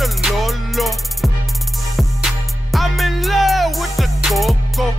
the Lolo. I'm in love with the Coco.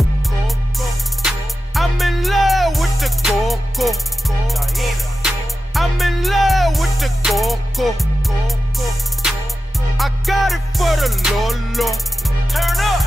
I'm in love with the Coco. I'm in love with the Coco. I got it for the Lolo. Turn up.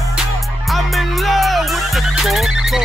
I'm in love with the Coco.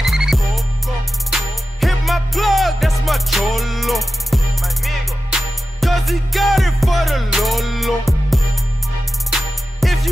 Hit my plug, that's my Cholo. Cause he got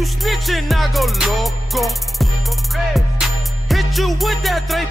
snitching, I go loco. Hit you with that 38.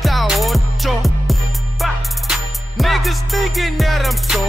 Niggas thinking that I'm solo.